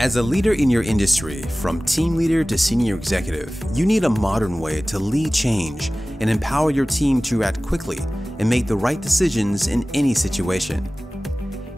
As a leader in your industry, from team leader to senior executive, you need a modern way to lead change and empower your team to act quickly and make the right decisions in any situation.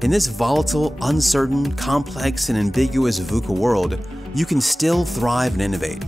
In this volatile, uncertain, complex, and ambiguous VUCA world, you can still thrive and innovate.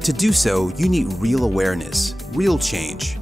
To do so, you need real awareness, real change.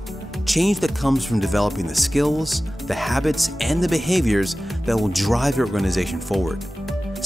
Change that comes from developing the skills, the habits, and the behaviors that will drive your organization forward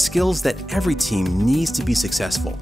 skills that every team needs to be successful.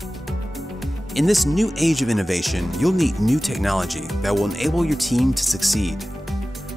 In this new age of innovation, you'll need new technology that will enable your team to succeed.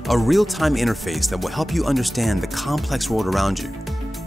A real-time interface that will help you understand the complex world around you,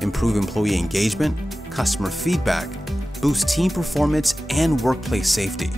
improve employee engagement, customer feedback, boost team performance, and workplace safety.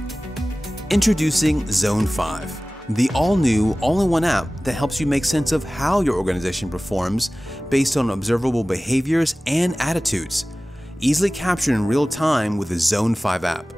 Introducing ZoneFive the all-new, all-in-one app that helps you make sense of how your organization performs based on observable behaviors and attitudes, easily captured in real time with the ZoneFive app.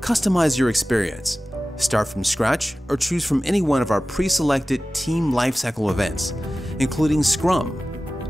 Customize your experience. Start from scratch or choose from any one of our pre-selected team lifecycle events, including Scrum,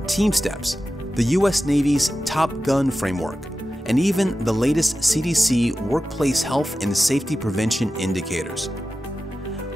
TeamSTEPPS, the US Navy's Top Gun framework, and even the latest CDC workplace health and safety prevention indicators.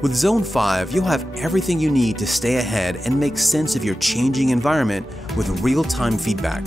With ZoneFive, you'll have everything you need to stay ahead and make sense of your changing environment with real-time feedback,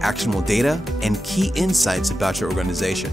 actionable data, and key insights about your organization.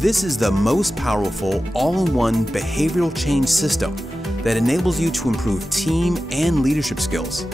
This is the most powerful all-in-one behavioral change system that enables you to improve team and leadership skills.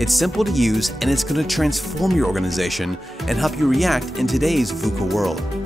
It's simple to use and it's going to transform your organization and help you react in today's VUCA world.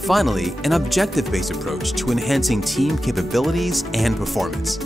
Finally, an objective-based approach to enhancing team capabilities and performance.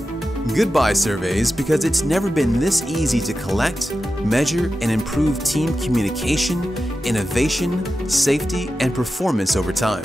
Goodbye surveys because it's never been this easy to collect, measure, and improve team communication, innovation, safety, and performance over time.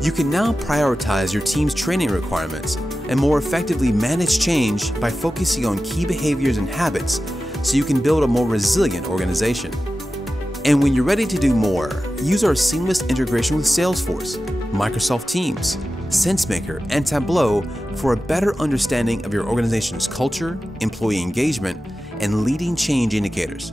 You can now prioritize your team's training requirements and more effectively manage change by focusing on key behaviors and habits so you can build a more resilient organization. And when you're ready to do more, use our seamless integration with Salesforce, Microsoft Teams, SenseMaker, and Tableau for a better understanding of your organization's culture, employee engagement, and leading change indicators.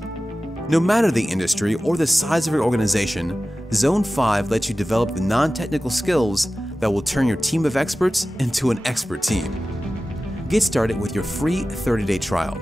No matter the industry or the size of your organization, ZoneFive lets you develop the non-technical skills that will turn your team of experts into an expert team. Get started with your free 30-day trial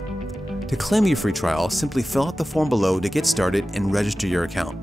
to claim your free trial, simply fill out the form below to get started and register your account.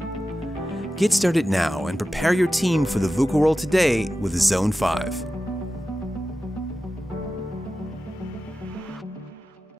Get started now and prepare your team for the VUCA world today with ZoneFive.